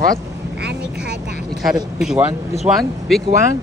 What? And the car You cut a big one. This one? Big one?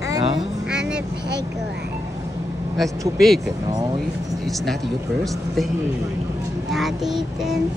And, No. and the big one. That's too big. No, it's not your birthday. Daddy then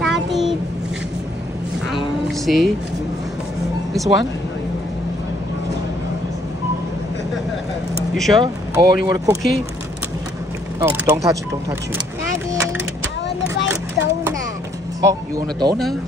Daddy um, See? This one? You sure? Or you want a cookie? No, don't touch it, don't touch it. Daddy, I wanna buy donut. Oh, you want a donut?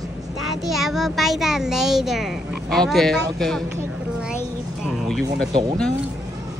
Daddy, I will buy that later. Okay, buy okay. Later. Oh, you want a donut?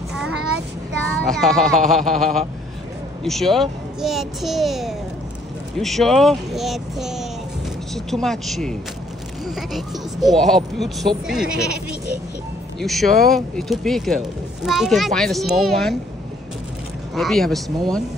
Uh-huh, donut. you sure? yeah, too. You sure? Yeah, too. It's too much. Wow, it's so big. You sure? It's too big. We can find a small one. Maybe you have a small one?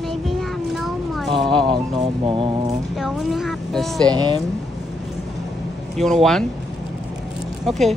Maybe I have no more. Oh, no more. They only have The same. You want one? Okay.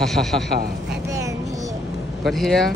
Ha ha ha ha. And then here. But here,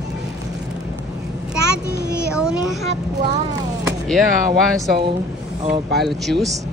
Daddy, we only have one. yeah, one. So I'll buy the juice.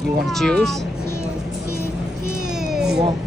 You want juice? Ah, juice, juice, juice. You want?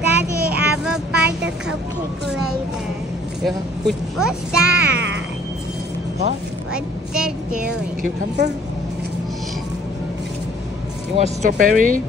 Daddy, I will buy the cupcake later. Yeah. Put What's that? what? What they're doing? Cucumber? You want strawberry?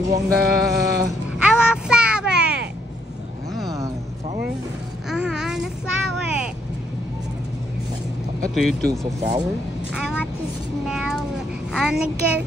You want the I want flower. ah flower? Uh-huh, the flower. What do you do for flower? I want to smell. I want to get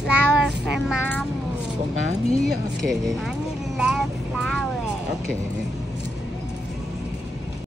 flower for mommy. For mommy? Okay. Mommy loves flowers. Okay.